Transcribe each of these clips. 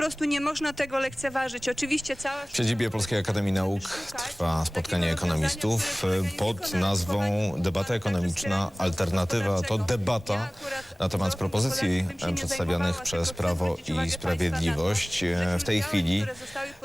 Po prostu nie można tego lekceważyć. Oczywiście cała... W siedzibie Polskiej Akademii Nauk trwa spotkanie ekonomistów pod nazwą Debata ekonomiczna alternatywa. To debata na temat propozycji przedstawionych przez Prawo i Sprawiedliwość. W tej chwili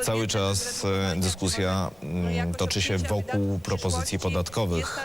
cały czas dyskusja mm, toczy się wokół propozycji podatkowych.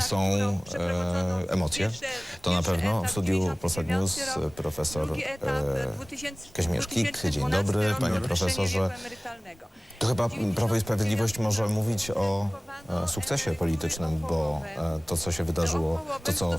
Są e, emocje. To na pewno. W studiu Polsat News profesor e, Kik. Dzień dobry, panie profesorze. To chyba Prawo i Sprawiedliwość może mówić o e, sukcesie politycznym, bo e, to, co się wydarzyło, to, co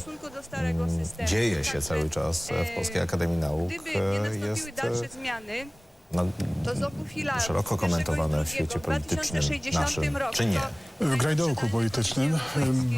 mm, dzieje się cały czas w Polskiej Akademii Nauk, Gdyby nie e, jest dalsze zmiany, no, to z obu filarów szeroko komentowane w świecie politycznym 2060 naszym, czy nie? W grajdołku politycznym,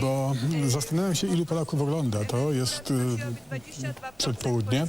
bo zastanawiam się, ilu Polaków ogląda to. Jest 22% przedpołudnie.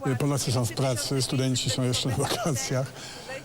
Płacy. Polacy są w pracy, studenci są jeszcze na wakacjach,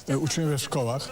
y, uczniowie w szkołach.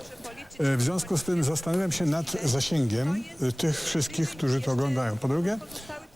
Y, W związku z tym zastanawiam się nad zasięgiem y, tych wszystkich, którzy to oglądają. Po drugie,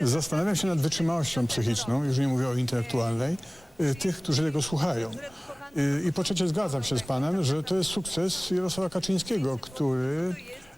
zastanawiam się nad wytrzymałością psychiczną, już nie mówię o intelektualnej, y, tych, którzy tego słuchają. Y, I po trzecie zgadzam się z panem, że to jest sukces Jarosława Kaczyńskiego, który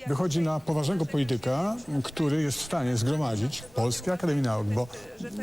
wychodzi na poważnego polityka, który jest w stanie zgromadzić Polskie Akademii Nauk, bo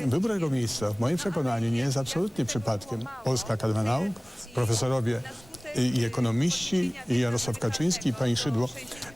wybór jego miejsca w moim przekonaniu nie jest absolutnie przypadkiem. Polska Akademia Nauk, profesorowie i, ekonomiści, i Jarosław Kaczyński, i pani Szydło,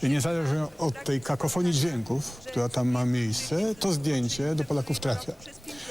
niezależnie od tej kakofonii dźwięków, która tam ma miejsce, to zdjęcie do Polaków trafia.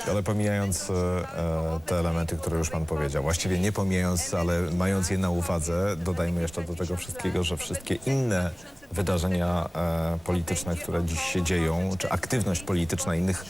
Ale pomijając e, e, te elementy, które już pan powiedział, właściwie nie pomijając, ale mając je na uwadze, dodajmy jeszcze do tego wszystkiego, że wszystkie inne wydarzenia e, polityczne, które dziś się dzieją, czy aktywność polityczna innych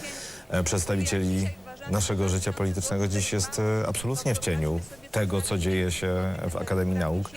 e, przedstawicieli naszego życia politycznego dziś jest e, absolutnie w cieniu tego, co dzieje się w Akademii Nauk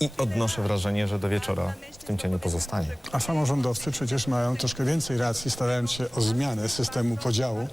i odnoszę wrażenie, że do wieczora w tym cieniu pozostanie. A samorządowcy przecież mają troszkę więcej racji, starając się o zmianę systemu podziału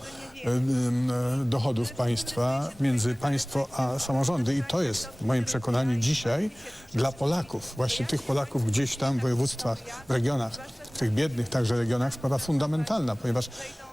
dochodów państwa między państwo a samorządy. I to jest w moim przekonaniu dzisiaj dla Polaków, właśnie tych Polaków gdzieś tam w województwach, w regionach, w tych biednych także regionach, sprawa fundamentalna, ponieważ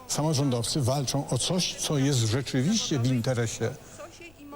samorządowcy walczą o coś, co jest rzeczywiście w interesie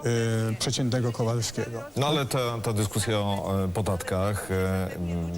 e, przeciętnego Kowalskiego. No ale ta, ta dyskusja o e, podatkach e, mm,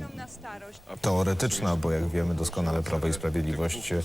teoretyczna, bo jak wiemy doskonale Prawo i Sprawiedliwość e,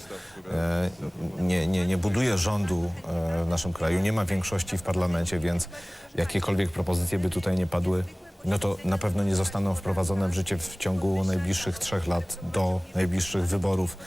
nie, nie, nie buduje rządu e, w naszym kraju, nie ma większości w parlamencie, więc jakiekolwiek propozycje by tutaj nie padły, no to na pewno nie zostaną wprowadzone w życie w ciągu najbliższych trzech lat do najbliższych wyborów.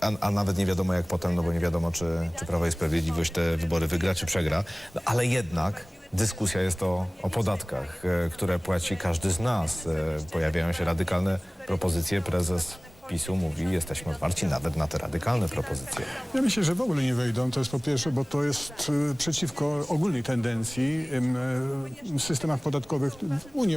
A, a nawet nie wiadomo jak potem, no bo nie wiadomo, czy, czy Prawo i Sprawiedliwość te wybory wygra, czy przegra. No, ale jednak dyskusja jest o, o podatkach, e, które płaci każdy z nas. E, pojawiają się radykalne propozycje. Prezes PiSu mówi, jesteśmy otwarci nawet na te radykalne propozycje. Ja myślę, że w ogóle nie wejdą. To jest po pierwsze, bo to jest y, przeciwko ogólnej tendencji y, w systemach podatkowych w Unii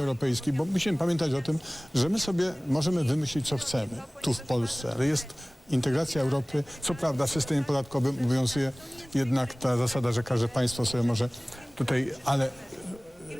Europejskiej, bo musimy pamiętać o tym, że my sobie możemy wymyślić, co chcemy tu w Polsce, ale jest integracja Europy. Co prawda w systemie podatkowym obowiązuje jednak ta zasada, że każde państwo sobie może tutaj, ale y,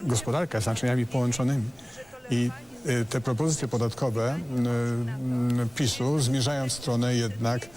gospodarka z znaczeniami połączonymi i te propozycje podatkowe y, y, PiSu zmierzają w stronę jednak y,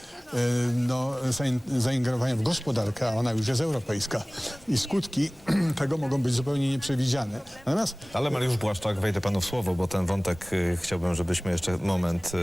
no, zain- zaingerowania w gospodarkę, a ona już jest europejska i skutki tego mogą być zupełnie nieprzewidziane. Natomiast Ale Mariusz Błaszczak, wejdę panu w słowo, bo ten wątek y, chciałbym, żebyśmy jeszcze moment y,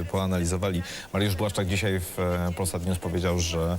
y, poanalizowali. Mariusz Błaszczak dzisiaj w e, Polsat News powiedział, że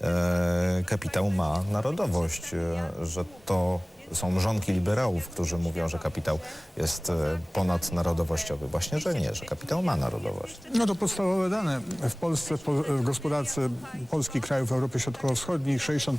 e, kapitał ma narodowość, e, że to są mrzonki liberałów, którzy mówią, że kapitał jest e, ponadnarodowościowy. Właśnie, że nie, że kapitał ma narodowość. No to podstawowe dane. W Polsce, w, po- w gospodarce Polski, krajów Europy Środkowo-Wschodniej 60%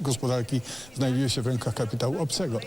gospodarki znajduje się w rękach kapitału obcego.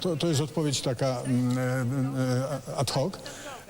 To, to jest odpowiedź taka mm, e, e, ad hoc.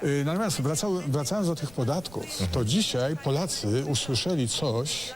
Y, Natomiast wracając do tych podatków, to dzisiaj Polacy usłyszeli coś,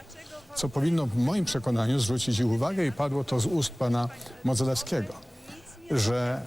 co powinno w moim przekonaniu zwrócić uwagę i padło to z ust pana Modzelewskiego, że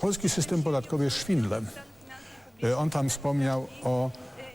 polski system podatkowy jest szwindlem. Y, On tam wspomniał o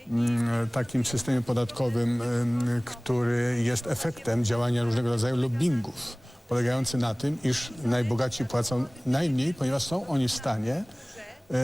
mm, takim systemie podatkowym, ym, który jest efektem działania różnego rodzaju lobbingów, polegający na tym, iż najbogaci płacą najmniej, ponieważ są oni w stanie y,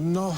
no,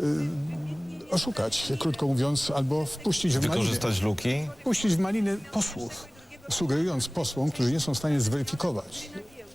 y, oszukać, krótko mówiąc, albo wpuścić w maliny, Wykorzystać luki? wpuścić w maliny posłów, sugerując posłom, którzy nie są w stanie zweryfikować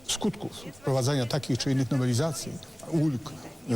skutków wprowadzania takich czy innych nowelizacji, ulg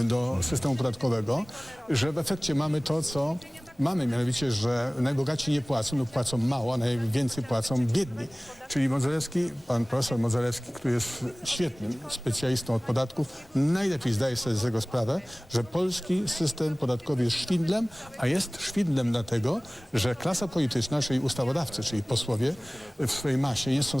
y, do systemu podatkowego, że w efekcie mamy to, co mamy, mianowicie, że najbogaci nie płacą lub płacą mało, a najwięcej płacą biedni. Czyli Modzelewski, pan profesor Modzelewski, który jest świetnym specjalistą od podatków, najlepiej zdaje sobie z tego sprawę, że polski system podatkowy jest szwindlem, a jest szwindlem dlatego, że klasa polityczna, czyli ustawodawcy, czyli posłowie w swojej masie nie są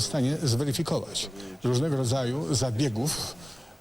w stanie zweryfikować różnego rodzaju zabiegów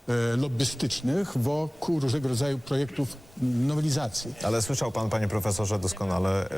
e, lobbystycznych wokół różnego rodzaju projektów nowelizacji. Ale słyszał pan, panie profesorze, doskonale, e,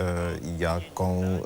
jaką, e,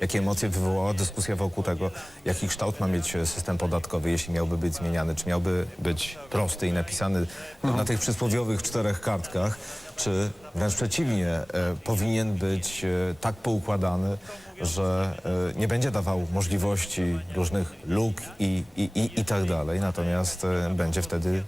jakie emocje wywołała dyskusja wokół tego, jaki kształt ma mieć system podatkowy, jeśli miałby być zmieniany, czy miałby być prosty i napisany na tych przysłowiowych czterech kartkach, czy wręcz przeciwnie, e, powinien być e, tak poukładany, że e, nie będzie dawał możliwości różnych luk i, i, i, i tak dalej, natomiast e, będzie wtedy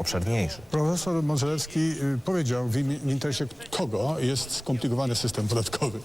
obszerniejszy. Profesor Modzelewski y, powiedział w, interesie kogo jest skomplikowany system podatkowy.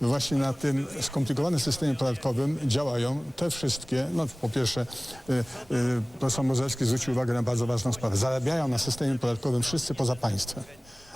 No Właśnie na tym skomplikowanym systemie podatkowym działają te wszystkie, no po pierwsze y, y, profesor Modzelewski zwrócił uwagę na bardzo ważną sprawę. Zarabiają na systemie podatkowym wszyscy poza państwem.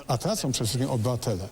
A tracą przede wszystkim obywatele.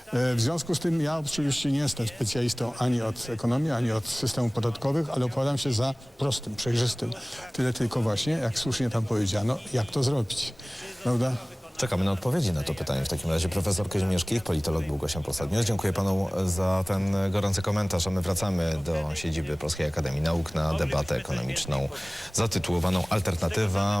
E, W związku z tym ja oczywiście nie jestem specjalistą ani od ekonomii, ani od systemów podatkowych, ale opowiadam się za prostym, przejrzystym. Tyle tylko właśnie, jak słusznie tam powiedziano, jak to zrobić. Prawda? Czekamy na odpowiedzi na to pytanie. W takim razie profesor Kazimierz Kich, politolog Długosia Posadnius. Dziękuję panu za ten gorący komentarz, a my wracamy do siedziby Polskiej Akademii Nauk na debatę ekonomiczną zatytułowaną Alternatywa.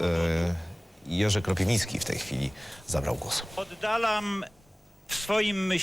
E, Jerzy Kropiwnicki w tej chwili zabrał głos. Oddalam w swoim myśleniu